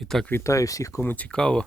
І так, вітаю всіх, кому цікаво.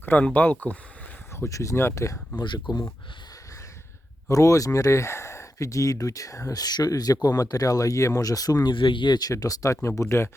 Кран балку. Хочу зняти, може кому розміри підійдуть, що, з якого матеріалу є, може сумніви є, чи достатньо буде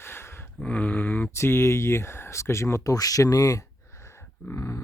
цієї, скажімо, товщини.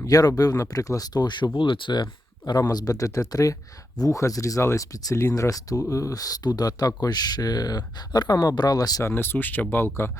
Я робив, наприклад, з того, що було, це рама з БДТ-3, вуха зрізали з-під циліндра сту- студа, також е, рама бралася, несуща балка.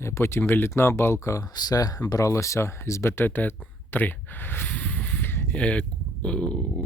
Е, Потім вилітна балка, все бралося з БТТ-3. Е,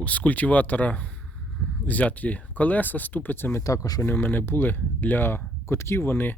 З культиватора взяті колеса з ступицями, також вони в мене були. Для котків вони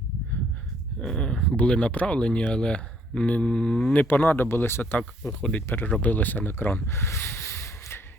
е, були направлені, але не понадобилося, так виходить, переробилося на кран.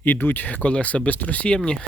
Ідуть колеса безтросємні.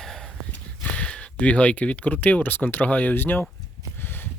Дві гайки відкрутив, розконтрагаю зняв.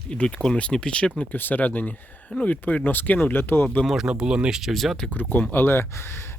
Ідуть конусні підшипники всередині. Ну, відповідно, скинув для того, аби можна було нижче взяти крюком, але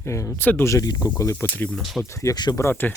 е, це дуже рідко, коли потрібно. От якщо брати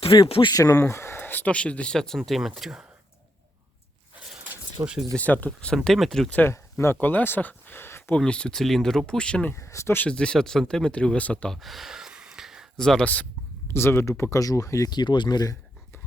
при опущеному 160 см. 160 см це на колесах, повністю циліндр опущений, 160 см висота. Зараз заведу, покажу, які розміри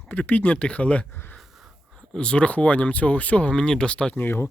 припіднятих, але з урахуванням цього всього мені достатньо його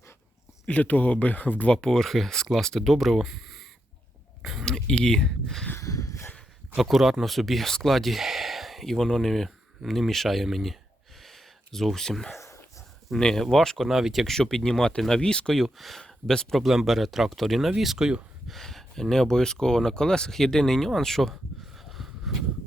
для того, аби в два поверхи скласти добриво і акуратно собі в складі, і воно не, не мішає мені зовсім. Не важко, навіть якщо піднімати навіскою, без проблем бере трактор і навіскою. Не обов'язково на колесах. Єдиний нюанс, що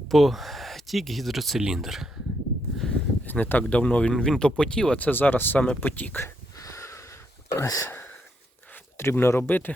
потік гідроциліндр. Не так давно він, він то а це зараз саме потік. Потрібно робити.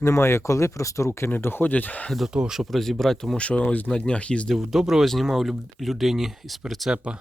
Немає коли, просто руки не доходять до того, щоб розібрати, тому що ось на днях їздив доброго, знімав людині із прицепа.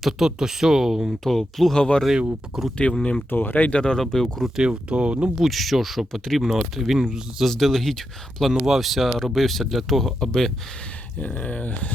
То то, то сьо, то плуга варив, крутив ним, то грейдера робив, крутив, то ну будь-що, що потрібно. От він заздалегідь планувався, робився для того, аби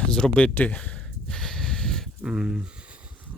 зробити,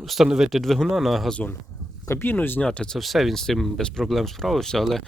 встановити двигуна на газон. Кабіну зняти, це все, він з цим без проблем справився, але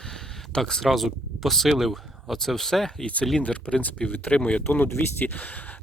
так зразу посилив оце все, і циліндр, в принципі, витримує тонну 200,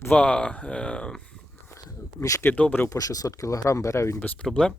два е, мішки добрив по 600 кг бере він без проблем.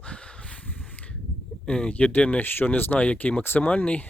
Е, Єдине, що не знаю, який максимальний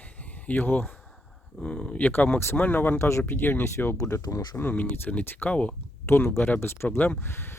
його, е, яка максимальна вантажопідємність його буде, тому що ну, мені це не цікаво. Тонну бере без проблем,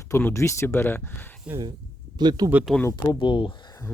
тонну 200 бере. Е, Плиту бетону пробував,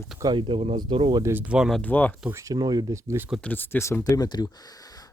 така йде вона здорова, десь 2 на 2 товщиною десь близько 30 см.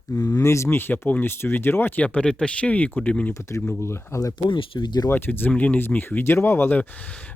Не зміг я повністю відірвати. Я перетащив її, куди мені потрібно було, але повністю відірвати від землі не зміг. Відірвав, але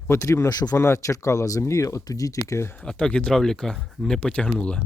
потрібно, щоб вона черкала землі, от тоді тільки, а так гідравліка не потягнула.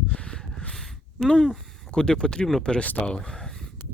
Ну, куди потрібно, переставив.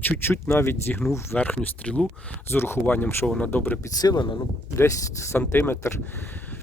Чуть-чуть навіть зігнув верхню стрілу з урахуванням, що вона добре підсилена. Ну, десь сантиметр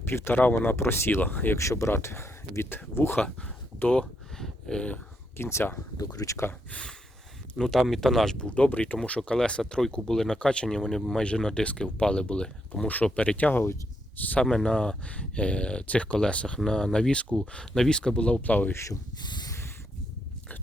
півтора вона просіла, якщо брати від вуха до е, кінця, до крючка. Ну там і тонаж був добрий, тому що колеса тройку були накачані, вони майже на диски впали були. Тому що перетягують саме на е, цих колесах, на навіску. Навіска була у плаваючому.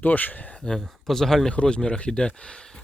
Тож, е, по загальних розмірах іде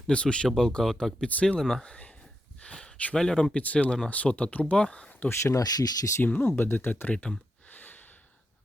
несуща балка отак підсилена, швелером підсилена, сота труба, товщина 6 чи 7, ну, БДТ-3 там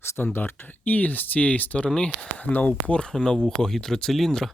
стандарт. І з цієї сторони на упор, на вухо гідроциліндра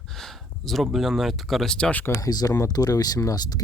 зроблена така розтяжка із арматури 18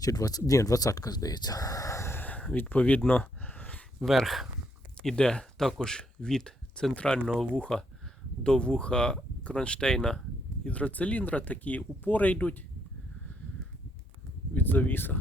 чи 20, ні, 20 здається. Відповідно, верх іде також від центрального вуха до вуха кронштейна гідроциліндра, такі упори йдуть від завіса.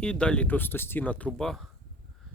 І далі товстостінна труба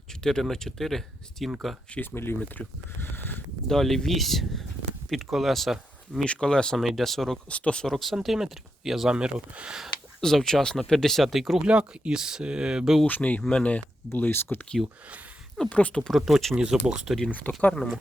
4х4, стінка 6 мм. Далі вісь під колеса. Між колесами йде 40, 140 см. Я замірив завчасно 50-й кругляк із е, беушний в мене були із котків. Ну, просто проточені з обох сторін в токарному.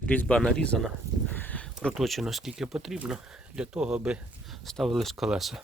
Різьба нарізана. Проточено скільки потрібно для того, аби ставились колеса.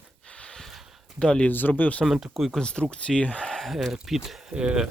Далі зробив саме такої конструкції е, під е,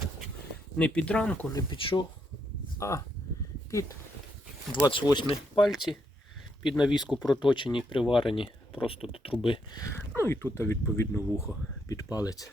не під рамку, не під що, а Під 28 пальці, під навіску проточені, приварені просто до труби. Ну і тут відповідно вухо під палець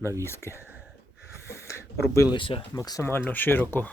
навіски. Робилися максимально широко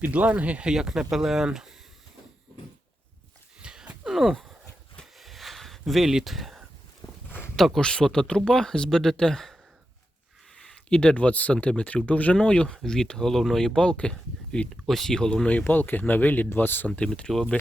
підланги, як на ПЛН. Ну, виліт також сота труба з БДТ. Іде 20 см довжиною від головної балки, від осі головної балки на виліт 20 см, аби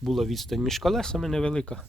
була відстань між колесами невелика.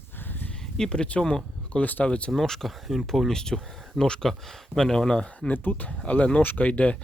І при цьому, коли ставиться ножка, він повністю. Ножка в мене вона не тут, але ножка йде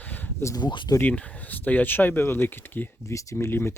з двох сторін. Стоять шайби великі, такі 200 мм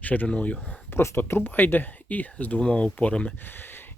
шириною. Просто труба йде і з двома опорами.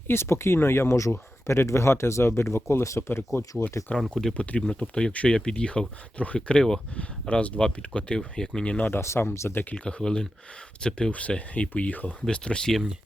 І спокійно я можу передвигати за обидва колеса, перекочувати кран куди потрібно. Тобто, якщо я під'їхав трохи криво, раз-два підкотив, як мені треба, сам за декілька хвилин вцепив все і поїхав. Бистросємні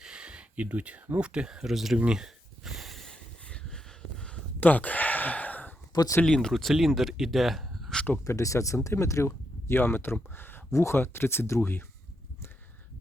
йдуть муфти розривні. Так, по циліндру. Циліндр іде шток 50 см діаметром, вуха 32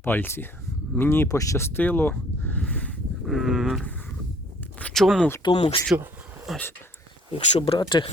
пальці. Мені пощастило. В чому? В тому, що ось, якщо брати,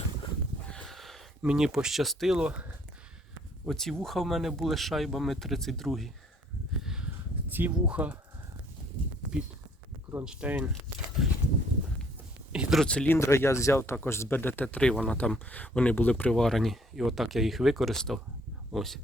мені пощастило. Оці вуха в мене були шайбами 32. Ці вуха під кронштейн гідроциліндра я взяв також з БДТ-3, вона там, вони були приварені. І отак я їх використав. Ось.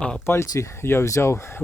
А пальці я взяв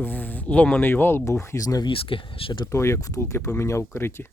ломаний вал був із навіски, ще до того, як втулки поміняв криті.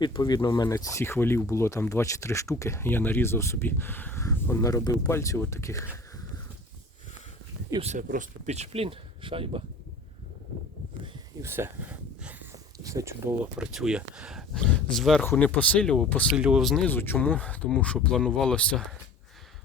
Відповідно, в мене цих валів було там 2 чи 3 штуки. Я нарізав собі, он наробив пальців отаких. І все, просто під шплін, шайба. І все. Все чудово працює. Зверху не посилював, посилював знизу. Чому? Тому що планувалося,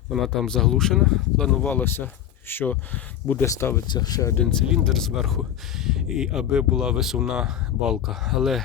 вона там заглушена, планувалося, що буде ставитися ще один циліндр зверху, і аби була висувна балка. Але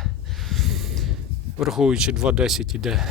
враховуючи 2.10 іде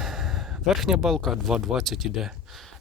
верхня балка, а 2.20 іде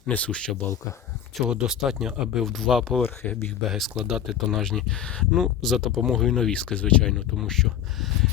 несуща балка. Цього достатньо, аби в два поверхи бігбеги складати тонажні. Ну, за допомогою навіски, звичайно, тому що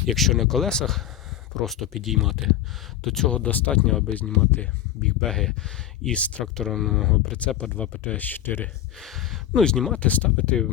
якщо на колесах просто підіймати, то цього достатньо, аби знімати бігбеги із тракторного прицепа 2 ПТС-4. Ну, знімати, ставити,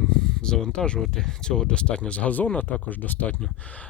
завантажувати. Цього достатньо. З газона також достатньо.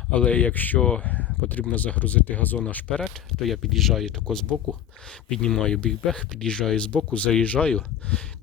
Але якщо потрібно загрузити газон аж вперед, то я під'їжджаю тако з боку, піднімаю бігбег, під'їжджаю з боку, заїжджаю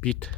під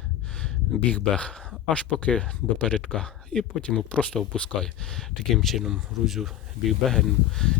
бігбег, аж поки до передка. І потім просто опускаю. Таким чином грузю бігбеги,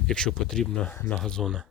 якщо потрібно, на газона.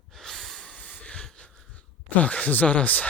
Так, зараз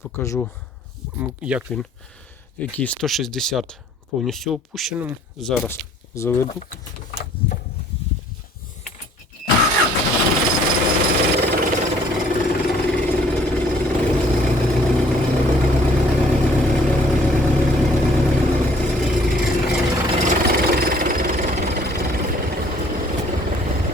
покажу, як він, який 160 повністю опущеному. Зараз заведу.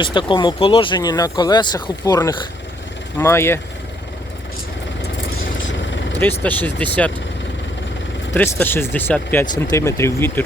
Ось в такому положенні на колесах упорних має 360 365 см вітер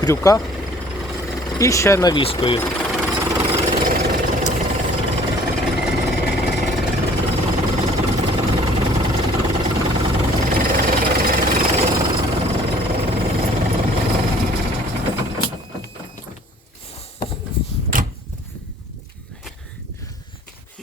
крюка і ще навіскою.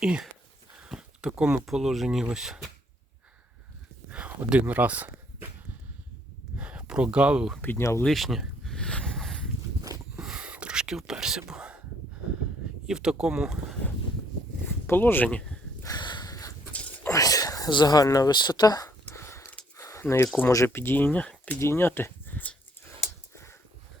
І в такому положенні ось один раз прогавив, підняв лишнє, трошки вперся був. І в такому положенні ось загальна висота, на яку може підійня, підійняти,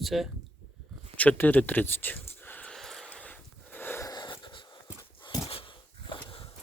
це 4,30.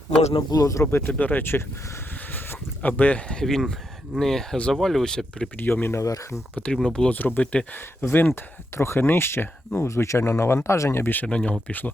Можна було зробити, до речі, аби він не завалювався при підйомі наверх. Потрібно було зробити винт трохи нижче. Ну, звичайно, навантаження більше на нього пішло.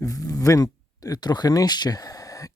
Винт трохи нижче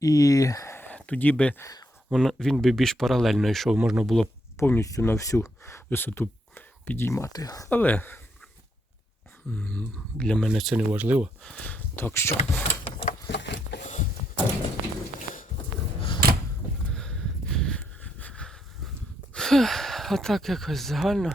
і тоді би він би більш паралельно йшов, можна було повністю на всю висоту підіймати. Але для мене це не важливо. Так що. А так якось загально.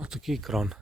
Отакий кран.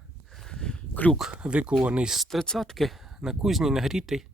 Крюк викований з тридцятки на кузні нагрітий,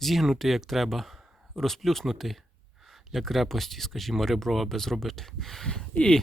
зігнутий як треба, розплюснутий для крепості, скажімо, ребро аби зробити. І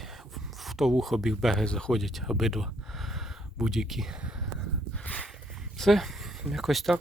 в- то вухо бігбеги заходять обидва будь-які. Все, якось так.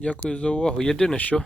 Дякую за увагу. Єдине, що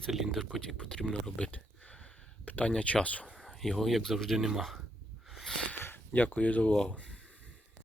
циліндр потік потрібно робити. Питання часу. Його, як завжди, нема. Дякую за увагу.